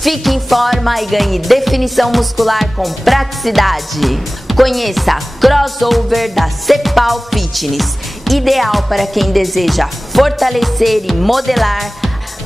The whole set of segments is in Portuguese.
Fique em forma e ganhe definição muscular com praticidade. Conheça a crossover da Cepal Fitness, ideal para quem deseja fortalecer e modelar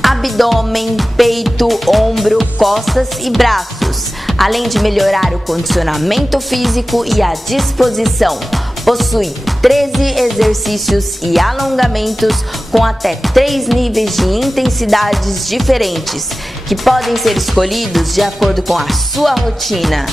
abdômen, peito, ombro, costas e braços, além de melhorar o condicionamento físico e a disposição. Possui 13 exercícios e alongamentos com até 3 níveis de intensidades diferentes, que podem ser escolhidos de acordo com a sua rotina.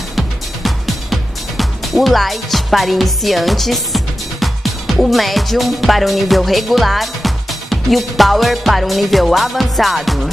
O light para iniciantes, o medium para o nível regular e o Power para um nível avançado.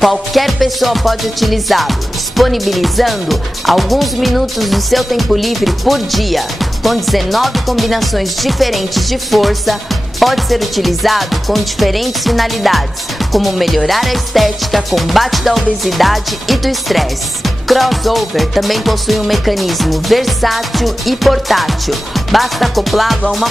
Qualquer pessoa pode utilizá-lo, disponibilizando alguns minutos do seu tempo livre por dia, com 19 combinações diferentes de força. Pode ser utilizado com diferentes finalidades, como melhorar a estética, combate da obesidade e do estresse. Crossover também possui um mecanismo versátil e portátil. Basta acoplá-lo a uma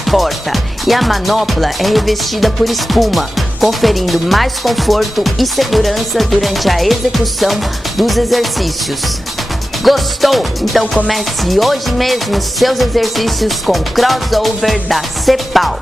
porta e a manopla é revestida por espuma, conferindo mais conforto e segurança durante a execução dos exercícios. Gostou? Então comece hoje mesmo seus exercícios com crossover da Cepal.